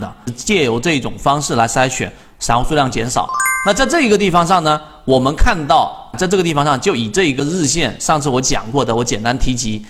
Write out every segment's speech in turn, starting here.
的，借由这种方式来筛选，散户数量减少。那在这一个地方上呢，我们看到在这个地方上，就以这一个日线，上次我讲过的，我简单提及，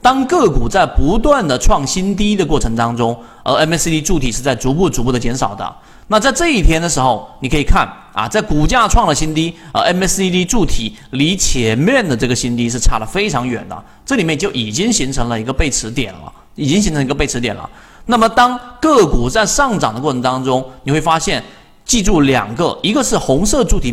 当个股在不断的创新低的过程当中，而 MACD 柱体是在逐步逐步的减少的。那在这一天的时候，你可以看啊，在股价创了新低，而 MACD 柱体离前面的这个新低是差了非常远的，这里面就已经形成了一个背驰点了，已经形成一个背驰点了。那么当个股在上涨的过程当中，你会发现。记住两个，一个是红色柱体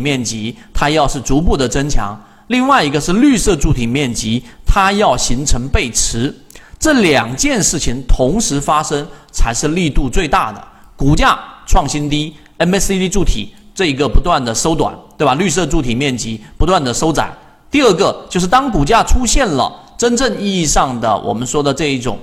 面积，它要是逐步的增强；另外一个是绿色柱体面积，它要形成背驰。这两件事情同时发生，才是力度最大的。股价创新低，MACD 柱体这一个不断的缩短，对吧？绿色柱体面积不断的收窄。第二个就是当股价出现了真正意义上的我们说的这一种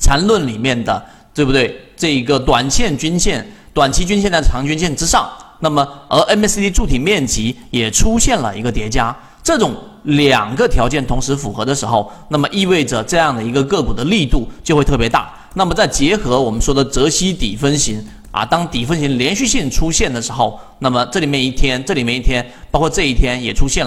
缠论里面的，对不对？这一个短线均线。短期均线在长均线之上，那么而 MACD 柱体面积也出现了一个叠加，这种两个条件同时符合的时候，那么意味着这样的一个个股的力度就会特别大。那么再结合我们说的泽西底分型啊，当底分型连续性出现的时候，那么这里面一天，这里面一天，包括这一天也出现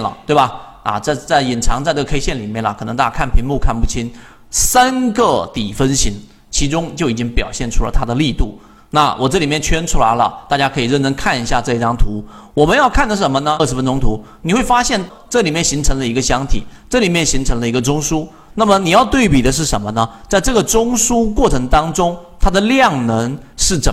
了，对吧？啊，在在隐藏在这个 K 线里面了，可能大家看屏幕看不清，三个底分型，其中就已经表现出了它的力度。那我这里面圈出来了，大家可以认真看一下这张图。我们要看的是什么呢？二十分钟图，你会发现这里面形成了一个箱体，这里面形成了一个中枢。那么你要对比的是什么呢？在这个中枢过程当中，它的量能是怎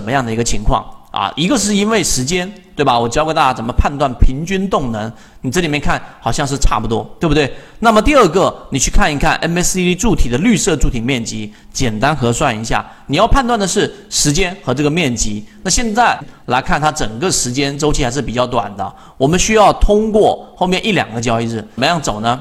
么样的一个情况？啊，一个是因为时间，对吧？我教给大家怎么判断平均动能。你这里面看好像是差不多，对不对？那么第二个，你去看一看 MACD 柱体的绿色柱体面积，简单核算一下。你要判断的是时间和这个面积。那现在来看它整个时间周期还是比较短的，我们需要通过后面一两个交易日怎么样走呢？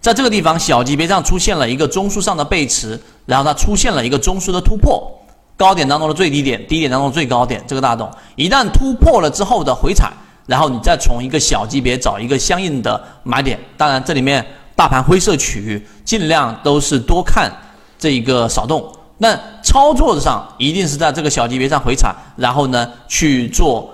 在这个地方小级别上出现了一个中枢上的背驰，然后它出现了一个中枢的突破。高点当中的最低点，低点当中最高点，这个大家懂。一旦突破了之后的回踩，然后你再从一个小级别找一个相应的买点。当然，这里面大盘灰色区域尽量都是多看这一个少动。那操作上一定是在这个小级别上回踩，然后呢去做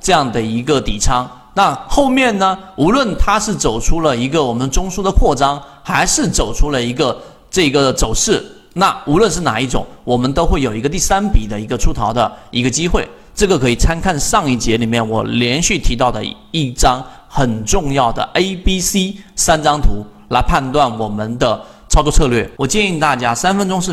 这样的一个底仓。那后面呢，无论它是走出了一个我们中枢的扩张，还是走出了一个这个走势。那无论是哪一种，我们都会有一个第三笔的一个出逃的一个机会。这个可以参看上一节里面我连续提到的一张很重要的 A、B、C 三张图来判断我们的操作策略。我建议大家三分钟视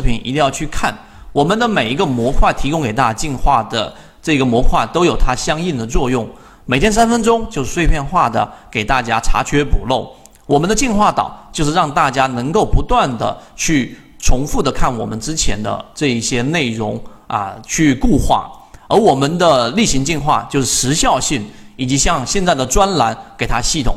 频一定要去看我们的每一个模块提供给大家进化的这个模块都有它相应的作用。每天三分钟就是碎片化的给大家查缺补漏。我们的进化岛就是让大家能够不断的去。重复的看我们之前的这一些内容啊，去固化，而我们的例行进化就是时效性，以及像现在的专栏给它系统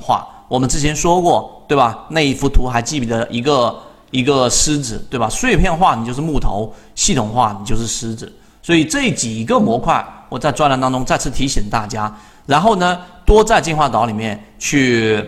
化。我们之前说过，对吧？那一幅图还记不得一个一个狮子，对吧？碎片化你就是木头，系统化你就是狮子。所以这几个模块，我在专栏当中再次提醒大家，然后呢，多在进化岛里面去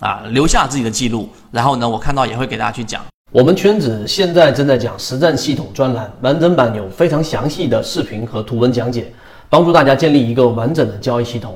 啊留下自己的记录，然后呢，我看到也会给大家去讲。我们圈子现在正在讲实战系统专栏，完整版有非常详细的视频和图文讲解，帮助大家建立一个完整的交易系统。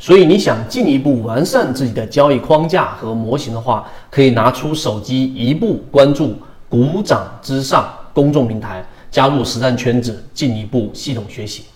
所以你想进一步完善自己的交易框架和模型的话，可以拿出手机一步关注“股掌之上”公众平台，加入实战圈子，进一步系统学习。